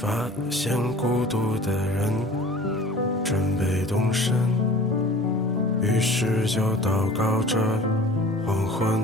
发现孤独的人准备动身，于是就祷告着黄昏，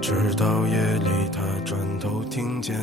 直到夜里他转头听见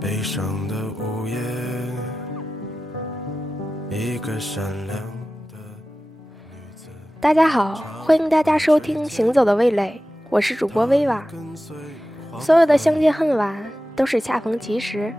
悲伤的午夜，一个善良的女子。大家好，欢迎大家收听《行走的味蕾》，我是主播薇娃。所有的相见恨晚都是恰逢其时。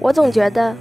我总觉得，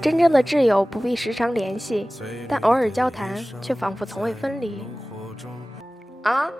真正的挚友不必时常联系，但偶尔交谈却仿佛从未分离。啊？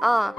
啊？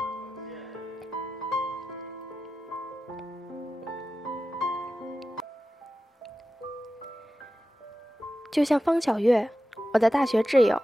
就像方小月，我的大学挚友，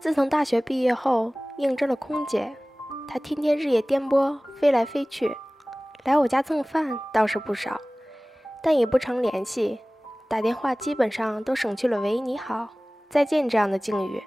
自从大学毕业后应征了空姐，她天天日夜颠簸，飞来飞去，来我家蹭饭倒是不少。但也不常联系，打电话基本上都省去了“喂，你好，再见”这样的敬语，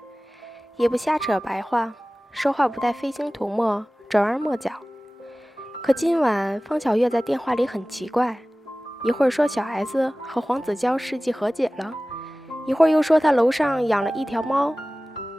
也不瞎扯白话，说话不带飞星涂墨、转弯抹角。可今晚方小月在电话里很奇怪，一会儿说小 S 和黄子佼世纪和解了，一会儿又说他楼上养了一条猫，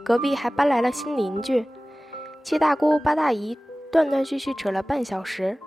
隔壁还搬来了新邻居，七大姑八大姨断断续续扯了半小时。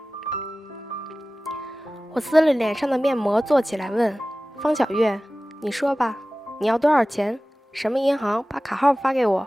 我撕了脸上的面膜，坐起来问方小月：“你说吧，你要多少钱？什么银行？把卡号发给我。”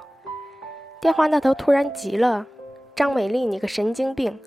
电话那头突然急了：“张美丽，你个神经病！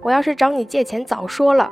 我要是找你借钱，早说了。”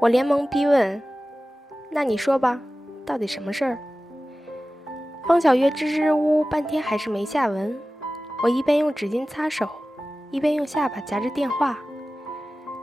我连忙逼问：“那你说吧，到底什么事儿？”方小月支支吾吾半天还是没下文。我一边用纸巾擦手，一边用下巴夹着电话：“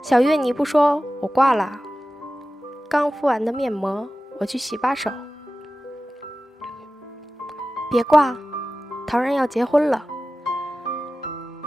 小月，你不说，我挂了。”刚敷完的面膜，我去洗把手。别挂，陶然要结婚了。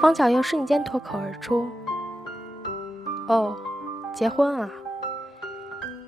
方巧又瞬间脱口而出：“哦，结婚啊！”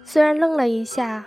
虽然愣了一下，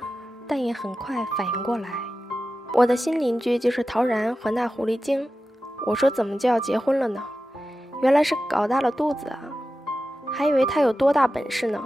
但也很快反应过来，我的新邻居就是陶然和那狐狸精。我说：“怎么就要结婚了呢？”原来是搞大了肚子啊！还以为他有多大本事呢。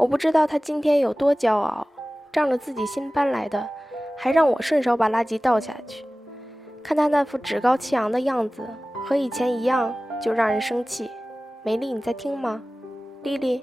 我不知道他今天有多骄傲，仗着自己新搬来的，还让我顺手把垃圾倒下去。看他那副趾高气扬的样子，和以前一样，就让人生气。美丽，你在听吗？丽丽，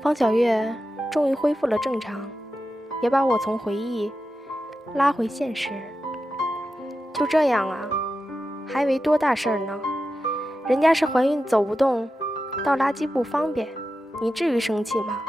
方小月终于恢复了正常，也把我从回忆拉回现实。就这样啊，还以为多大事儿呢？人家是怀孕走不动，倒垃圾不方便。你至于生气吗？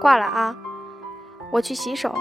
挂了啊！我去洗手。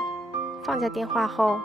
放下电话后，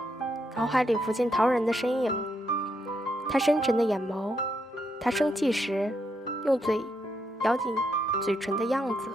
脑海里浮现陶然的身影，他深沉的眼眸，他生气时用嘴咬紧嘴唇的样子，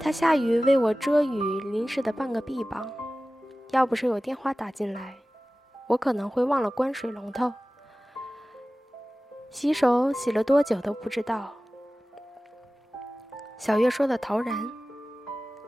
他下雨为我遮雨淋湿的半个臂膀。要不是有电话打进来，我可能会忘了关水龙头。洗手洗了多久都不知道。小月说的陶然，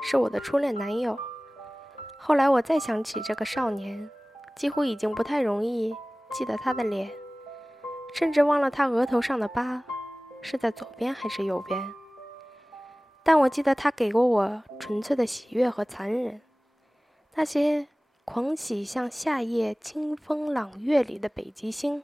是我的初恋男友。后来我再想起这个少年，几乎已经不太容易记得他的脸，甚至忘了他额头上的疤是在左边还是右边。但我记得他给过我纯粹的喜悦和残忍，那些狂喜像夏夜清风朗月里的北极星，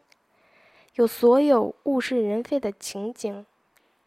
有所有物是人非的情景，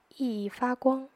熠熠发光。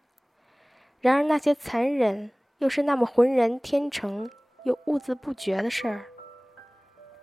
然而，那些残忍又是那么浑然天成又兀自不觉的事儿，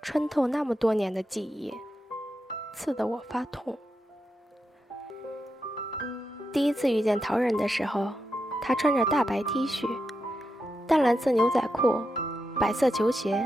穿透那么多年的记忆，刺得我发痛。第一次遇见陶然的时候，他穿着大白 T 恤、淡蓝色牛仔裤、白色球鞋，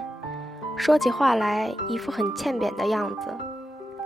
说起话来一副很欠扁的样子。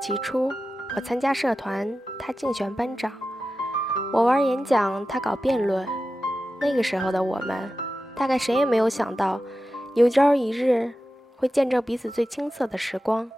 起初，我参加社团，他竞选班长；我玩演讲，他搞辩论。那个时候的我们，大概谁也没有想到，有朝一日会见证彼此最青涩的时光，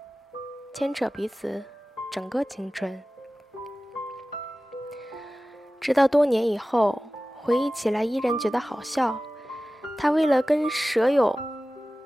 牵扯彼此整个青春。直到多年以后，回忆起来依然觉得好笑。他为了跟舍友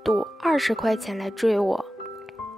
赌二十块钱来追我，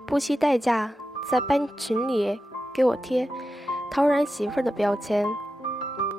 不惜代价在班群里给我贴“陶然媳妇”的标签。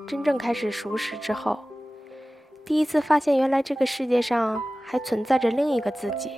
真正开始熟识之后。第一次发现，原来这个世界上还存在着另一个自己，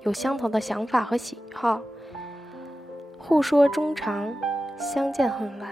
有相同的想法和喜好。互说衷肠，相见恨晚。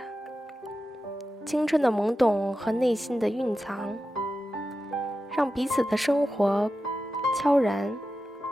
青春的懵懂和内心的蕴藏，让彼此的生活悄然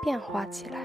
变化起来。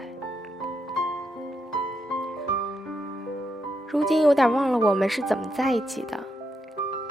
如今有点忘了我们是怎么在一起的，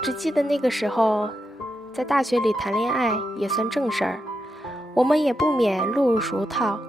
只记得那个时候。在大学里谈恋爱也算正事儿，我们也不免落入俗套，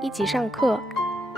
一起上课，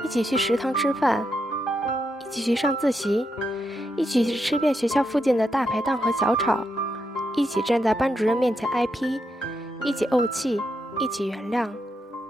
一起去食堂吃饭，一起去上自习，一起去吃遍学校附近的大排档和小炒，一起站在班主任面前挨批，一起怄气，一起原谅，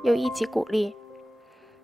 又一起鼓励。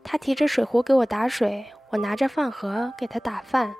他提着水壶给我打水，我拿着饭盒给他打饭，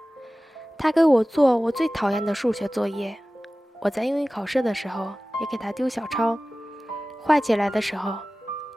他给我做我最讨厌的数学作业。我在英语考试的时候也给他丢小抄，坏起来的时候，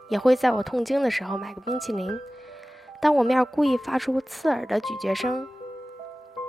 也会在我痛经的时候买个冰淇淋，当我面故意发出刺耳的咀嚼声。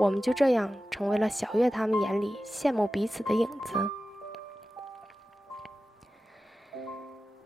我们就这样成为了小月他们眼里羡慕彼此的影子。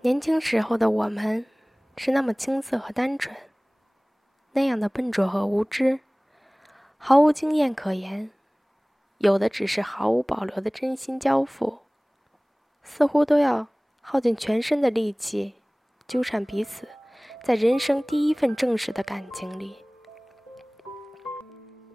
年轻时候的我们，是那么青涩和单纯，那样的笨拙和无知，毫无经验可言。有的只是毫无保留的真心交付，似乎都要耗尽全身的力气纠缠彼此，在人生第一份正式的感情里。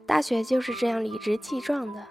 大学就是这样理直气壮的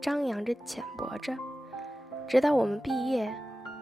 张扬着、浅薄着，直到我们毕业。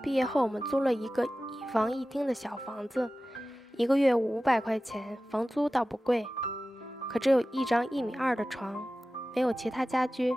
毕业后，我们租了一个一房一厅的小房子，一个月五百块钱，房租倒不贵，可只有一张一米二的床，没有其他家居。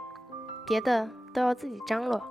别的都要自己张罗。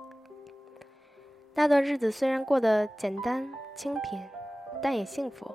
那段日子虽然过得简单清贫，但也幸福。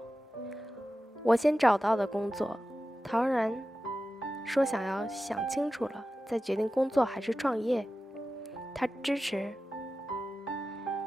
我先找到的工作，陶然说想要想清楚了再决定工作还是创业。他支持，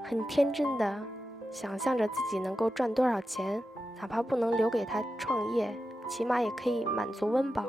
很天真的想象着自己能够赚多少钱，哪怕不能留给他创业，起码也可以满足温饱。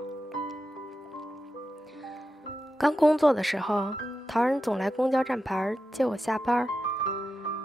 刚工作的时候，陶然总来公交站牌接我下班。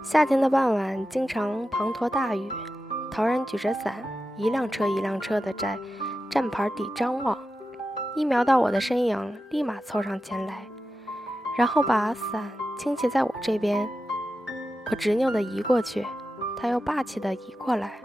夏天的傍晚，经常滂沱大雨，陶然举着伞，一辆车一辆车的在站牌底张望，一瞄到我的身影，立马凑上前来，然后把伞倾斜在我这边。我执拗地移过去，他又霸气地移过来，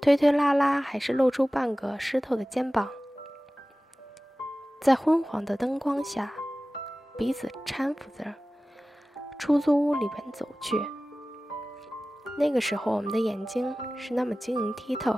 推推拉拉，还是露出半个湿透的肩膀。在昏黄的灯光下，彼此搀扶着，出租屋里边走去。那个时候，我们的眼睛是那么晶莹剔透，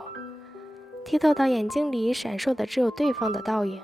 剔透到眼睛里闪烁的只有对方的倒影。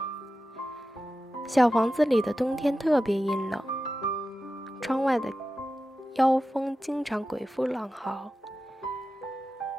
小房子里的冬天特别阴冷，窗外的妖风经常鬼哭狼嚎。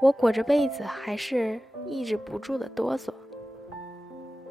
我裹着被子，还是抑制不住的哆嗦。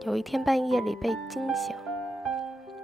有一天半夜里被惊醒，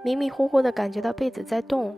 迷迷糊糊的感觉到被子在动，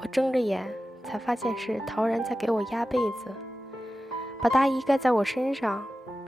我睁着眼才发现是陶然在给我压被子，把大衣盖在我身上，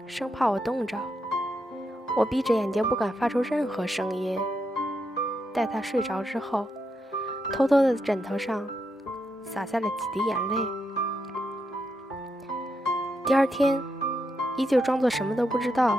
生怕我冻着。我闭着眼睛不敢发出任何声音。待他睡着之后，偷偷的枕头上洒下了几滴眼泪。第二天，依旧装作什么都不知道。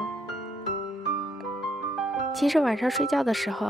其实晚上睡觉的时候，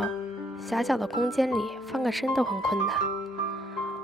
狭小的空间里翻个身都很困难。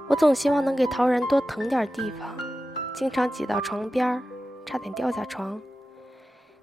我总希望能给陶然多腾点地方，经常挤到床边，差点掉下床。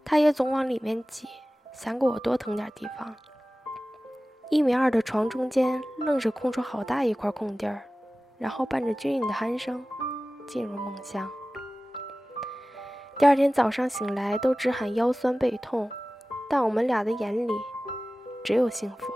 他也总往里面挤，想给我多腾点地方。一米二的床中间，愣是空出好大一块空地儿，然后伴着均匀的鼾声，进入梦乡。第二天早上醒来，都只喊腰酸背痛，但我们俩的眼里。只有幸福。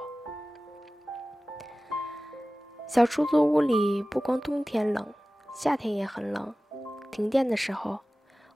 小出租屋里不光冬天冷，夏天也很冷。停电的时候，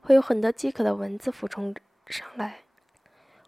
会有很多饥渴的蚊子俯冲上来。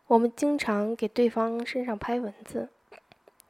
我们经常给对方身上拍蚊子，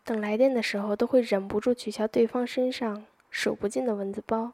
等来电的时候，都会忍不住取笑对方身上数不尽的蚊子包。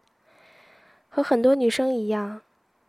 和很多女生一样，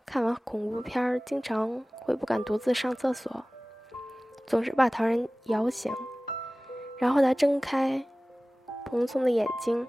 看完恐怖片经常会不敢独自上厕所，总是把陶然摇醒。然后他睁开蓬松的眼睛，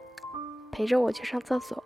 陪着我去上厕所。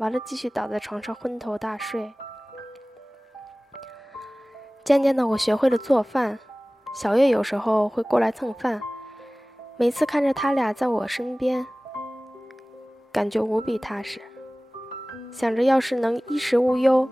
完了继续倒在床上昏头大睡。渐渐的，我学会了做饭，小月有时候会过来蹭饭。每次看着他俩在我身边，感觉无比踏实。想着要是能衣食无忧，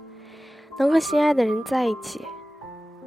能和心爱的人在一起，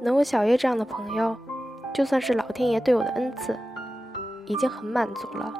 能有小月这样的朋友，就算是老天爷对我的恩赐，已经很满足了。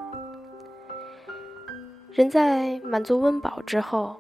人在满足温饱之后，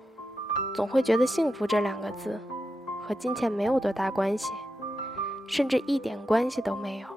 总会觉得幸福这两个字和金钱没有多大关系，甚至一点关系都没有。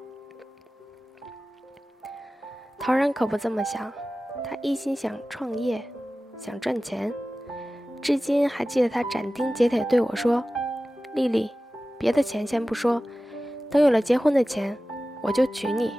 陶然可不这么想，他一心想创业，想赚钱。至今还记得他斩钉截铁对我说：“丽丽，别的钱先不说，等有了结婚的钱，我就娶你。”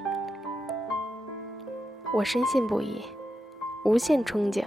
我深信不疑，无限憧憬。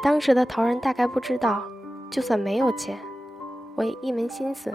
当时的陶然大概不知道，就算没有钱，我也一门心思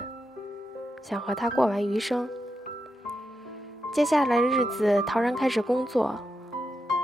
想和他过完余生。接下来的日子，陶然开始工作，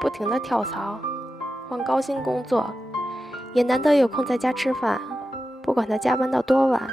不停的跳槽，换高薪工作。也难得有空在家吃饭，不管他加班到多晚，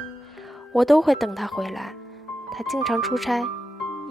我都会等他回来。他经常出差，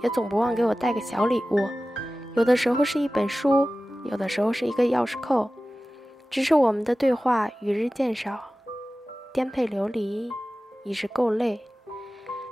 也总不忘给我带个小礼物，有的时候是一本书，有的时候是一个钥匙扣。只是我们的对话与日渐少，颠沛流离已是够累，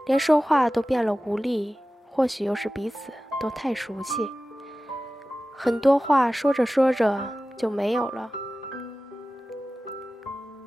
连说话都变了无力。或许又是彼此都太熟悉，很多话说着说着就没有了。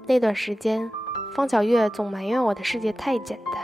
那段时间，方小月总埋怨我的世界太简单、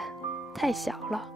太小了，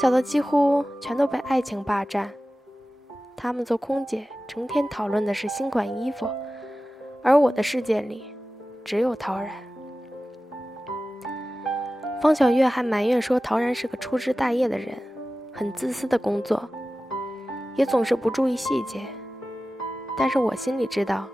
小的几乎全都被爱情霸占。他们做空姐，成天讨论的是新款衣服，而我的世界里只有陶然。方小月还埋怨说，陶然是个粗枝大叶的人，很自私的工作，也总是不注意细节。但是我心里知道，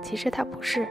其实他不是。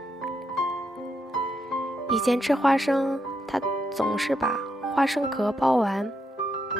以前吃花生，他总是把花生壳剥完，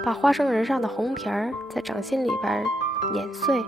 把花生仁上的红皮儿在掌心里边碾碎，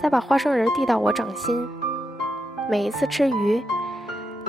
再把花生仁递到我掌心。每一次吃鱼，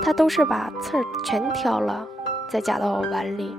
他都是把刺儿全挑了，再夹到我碗里。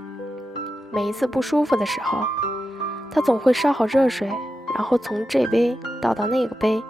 每一次不舒服的时候，他总会烧好热水，然后从这杯倒到那个杯，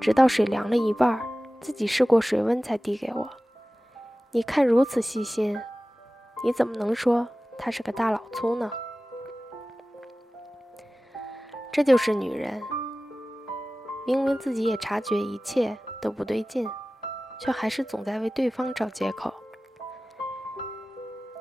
直到水凉了一半，自己试过水温才递给我。你看，如此细心，你怎么能说他是个大老粗呢？这就是女人，明明自己也察觉一切都不对劲，却还是总在为对方找借口。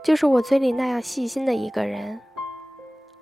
就是我嘴里那样细心的一个人，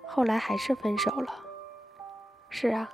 后来还是分手了。是啊，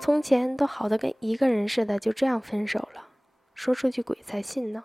从前都好的跟一个人似的，就这样分手了，说出去鬼才信呢。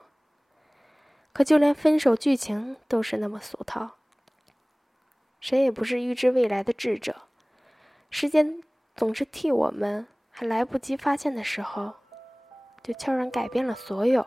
可就连分手剧情都是那么俗套，谁也不是预知未来的智者，时间总是替我们还来不及发现的时候，就悄然改变了所有。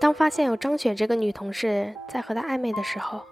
当发现有张雪这个女同事在和他暧昧的时候，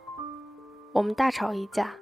我们大吵一架，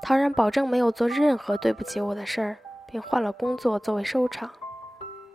陶然保证没有做任何对不起我的事儿，并换了工作作为收场，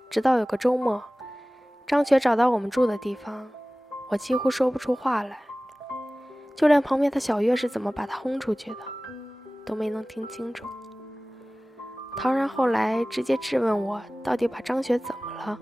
直到有个周末。张雪找到我们住的地方，我几乎说不出话来，就连旁边的小月是怎么把她轰出去的，都没能听清楚。陶然后来直接质问我，到底把张雪怎么了？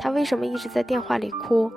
她为什么一直在电话里哭？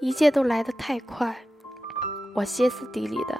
一切都来得太快，我歇斯底里的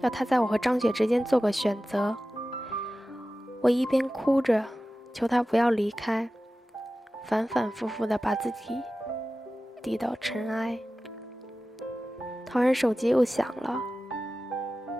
要他在我和张雪之间做个选择。我一边哭着。求他不要离开，反反复复的把自己低到尘埃。陶然手机又响了，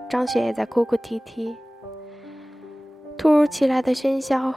张雪也在哭哭啼啼。突如其来的喧嚣，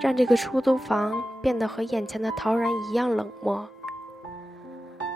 让这个出租房变得和眼前的陶然一样冷漠。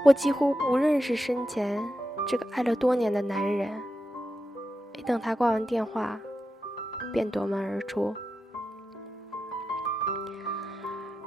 我几乎不认识身前这个爱了多年的男人。没等他挂完电话，便夺门而出。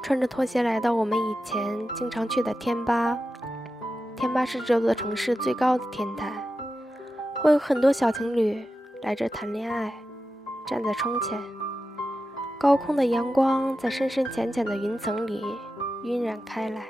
穿着拖鞋来到我们以前经常去的天吧。天吧是这座城市最高的天台，会有很多小情侣来这谈恋爱。站在窗前，高空的阳光在深深浅浅的云层里晕染开来，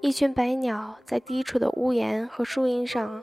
一群白鸟在低处的屋檐和树荫上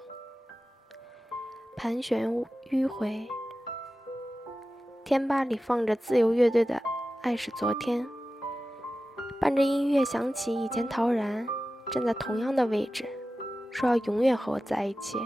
盘旋迂回。天吧里放着自由乐队的《爱是昨天》，伴着音乐响起，以前陶然站在同样的位置，说要永远和我在一起。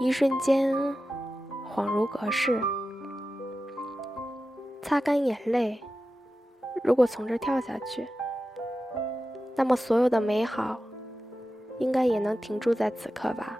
一瞬间，恍如隔世。擦干眼泪。如果从这跳下去，那么所有的美好，应该也能停驻在此刻吧。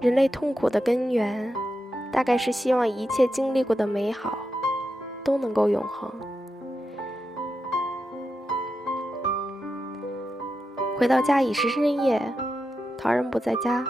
人类痛苦的根源，大概是希望一切经历过的美好，都能够永恒。回到家已是深夜，陶然不在家。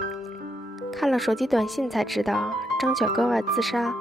看了手机短信才知道张雪割腕自杀，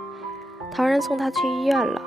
陶然送她去医院了。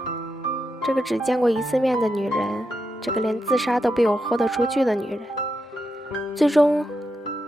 这个只见过一次面的女人，这个连自杀都比我豁得出去的女人，最终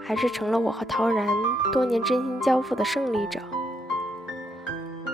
还是成了我和陶然多年真心交付的胜利者。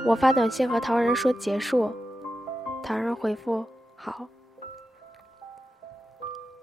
我发短信和陶然说结束，唐人回复好。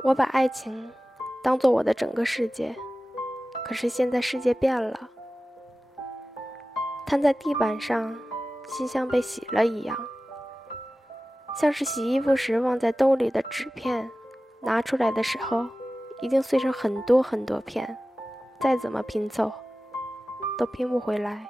我把爱情当做我的整个世界，可是现在世界变了。瘫在地板上，心像被洗了一样，像是洗衣服时忘在兜里的纸片，拿出来的时候已经碎成很多很多片，再怎么拼凑都拼不回来，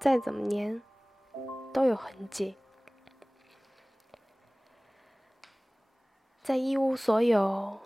再怎么粘都有痕迹，在一无所有、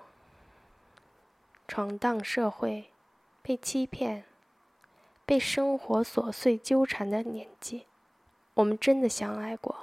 闯荡社会、被欺骗。被生活琐碎纠缠的年纪，我们真的相爱过，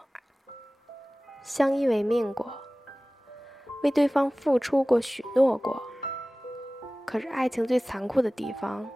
相依为命过，为对方付出过、许诺过。可是，爱情最残酷的地方，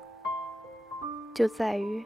就在于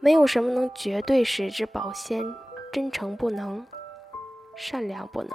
没有什么能绝对使之保鲜。真诚不能，善良不能，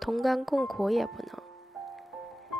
同甘共苦也不能。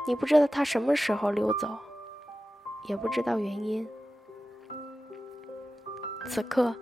你不知道他什么时候溜走，也不知道原因。此刻，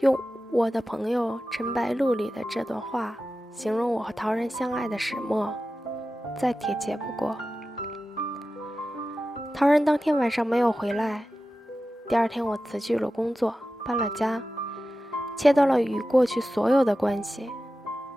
用我的朋友陈白露里的这段话形容我和陶然相爱的始末，再贴切不过。陶然当天晚上没有回来，第二天我辞去了工作，搬了家，切断了与过去所有的关系。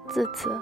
自此，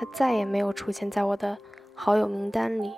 他再也没有出现在我的好友名单里，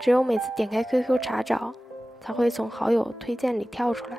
只有每次点开 QQ 查找，才会从好友推荐里跳出来。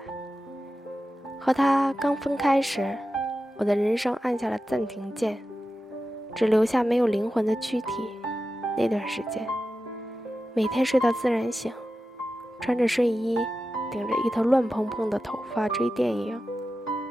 和他刚分开时，我的人生按下了暂停键，只留下没有灵魂的躯体。那段时间，每天睡到自然醒，穿着睡衣，顶着一头乱蓬蓬的头发追电影、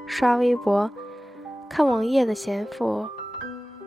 刷微博、看网页的闲赋，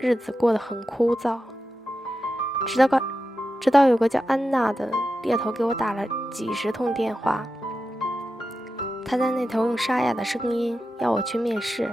日子过得很枯燥。直到个，直到有个叫安娜的猎头给我打了几十通电话。他在那头用沙哑的声音要我去面试，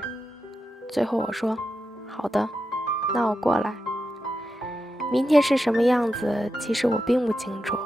最后我说：“好的，那我过来。”明天是什么样子？其实我并不清楚。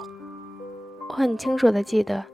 我很清楚的记得，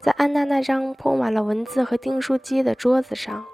在安娜那张铺满了文字和订书机的桌子上，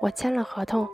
我签了合同。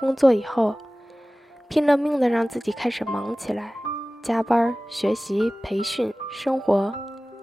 工作以后，拼了命的让自己开始忙起来，加班、学习、培训，生活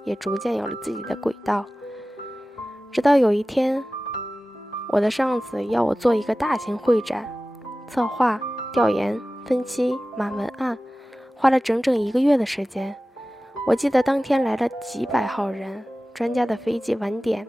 也逐渐有了自己的轨道。直到有一天，我的上司要我做一个大型会展，策划、调研、分析、码文案，花了整整一个月的时间。我记得当天来了几百号人，专家的飞机晚点，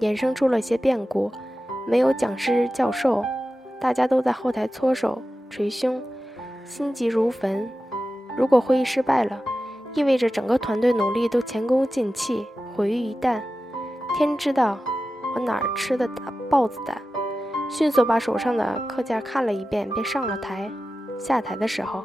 衍生出了些变故，没有讲师教授，大家都在后台搓手捶胸，心急如焚。如果会议失败了，意味着整个团队努力都前功尽弃，毁于一旦。天知道我哪儿吃的豹子胆，迅速把手上的课件看了一遍，便上了台。下台的时候，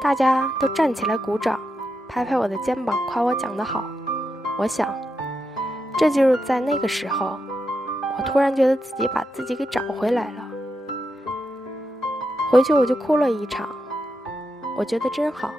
大家都站起来鼓掌，拍拍我的肩膀，夸我讲得好。我想，这就是在那个时候，我突然觉得自己把自己给找回来了。回去我就哭了一场，我觉得真好，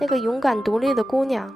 那个勇敢独立的姑娘，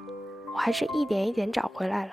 我还是一点一点找回来了。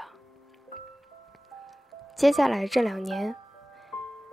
接下来这两年，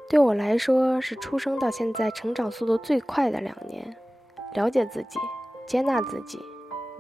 对我来说是出生到现在成长速度最快的两年。了解自己，接纳自己，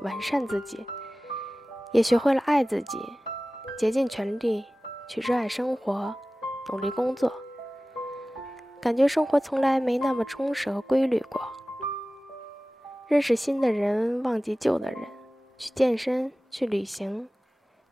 完善自己，也学会了爱自己，竭尽全力去热爱生活，努力工作。感觉生活从来没那么充实和规律过。认识新的人，忘记旧的人，去健身，去旅行，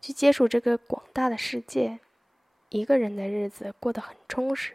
去接触这个广大的世界。一个人的日子过得很充实。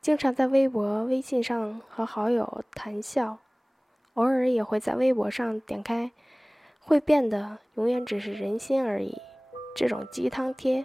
经常在微博、微信上和好友谈笑，偶尔也会在微博上点开，会变得永远只是人心而已。这种鸡汤贴，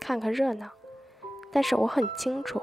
看看热闹。但是我很清楚，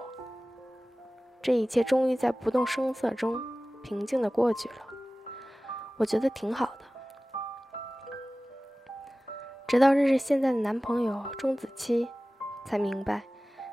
这一切终于在不动声色中平静的过去了。我觉得挺好的。直到认识现在的男朋友钟子期，才明白，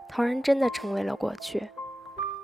陶然真的成为了过去。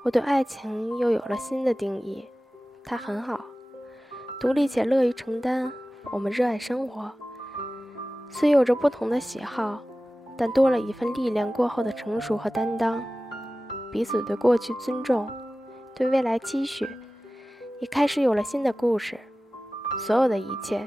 我对爱情又有了新的定义，他很好，独立且乐于承担。我们热爱生活，虽有着不同的喜好，但多了一份历练过后的成熟和担当。彼此对过去尊重，对未来期许，也开始有了新的故事。所有的一切，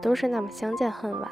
都是那么相见恨晚，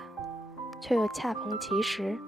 却又恰逢其时。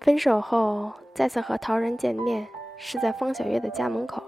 分手后，再次和陶然见面。是在方小月的家门口，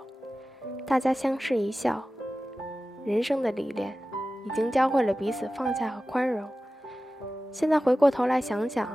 大家相视一笑。人生的历练已经教会了彼此放下和宽容。现在回过头来想想，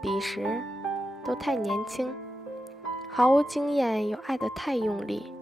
彼时都太年轻，毫无经验，又爱得太用力。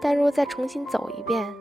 但若再重新走一遍，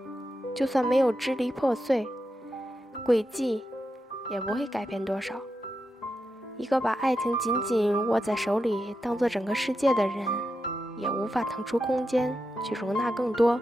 就算没有支离破碎，轨迹也不会改变多少。一个把爱情紧紧握在手里，当做整个世界的人，也无法腾出空间去容纳更多。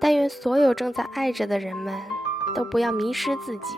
但愿所有正在爱着的人们，都不要迷失自己。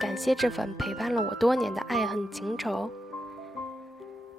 感谢这份陪伴了我多年的爱恨情仇，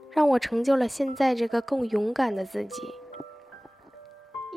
让我成就了现在这个更勇敢的自己。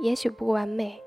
也许不完美，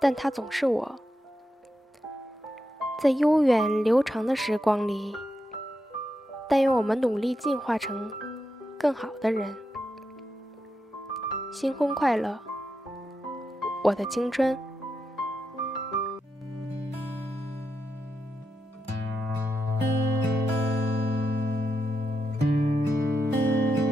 但它总是我。在悠远流长的时光里，但愿我们努力进化成更好的人。新婚快乐，我的青春。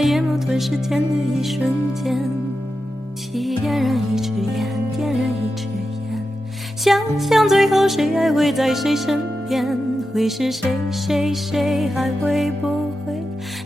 在夜幕吞噬天的一瞬间。点燃一支烟，点燃一支烟，想想最后谁还会在谁身边？会是谁？谁？谁还会不会？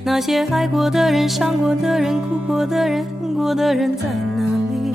那些爱过的人、伤过的人、哭过的人、恨过的人在哪里？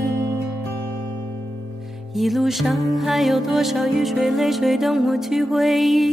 一路上还有多少雨水、泪水等我去回忆？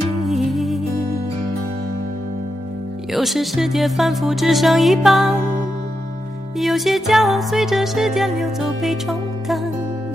有时世界反复只剩一半。有些骄傲随着时间流走被冲淡，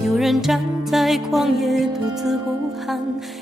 有人站在旷野独自呼喊；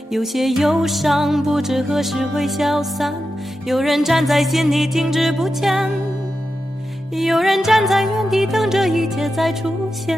有些忧伤不知何时会消散，有人站在心里停滞不前，有人站在原地等着一切再出现。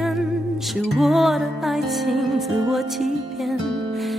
是我的爱情自我欺骗，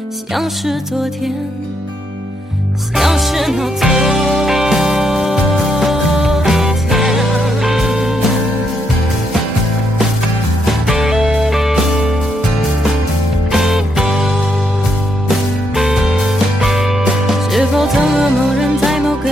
像是昨天，像是那昨。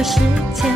时间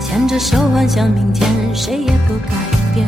牵着手幻想明天，谁也不改变。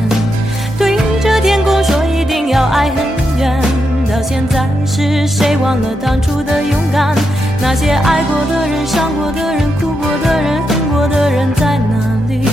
对着天空说一定要爱很远。到现在是谁忘了当初的勇敢？那些爱过的人、伤过的人、哭过的人、恨过的人在哪里？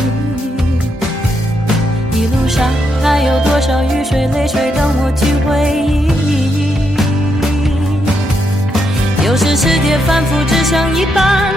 一路上还有多少雨水、泪水等我去回忆？有时世界反复只剩一半。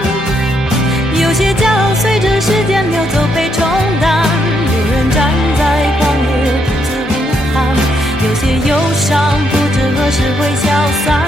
有些骄傲随着时间流走被冲淡，有人站在旷野独自呼喊，有些忧伤不知何时会消散，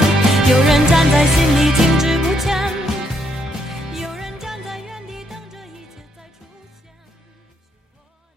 有人站在心里听。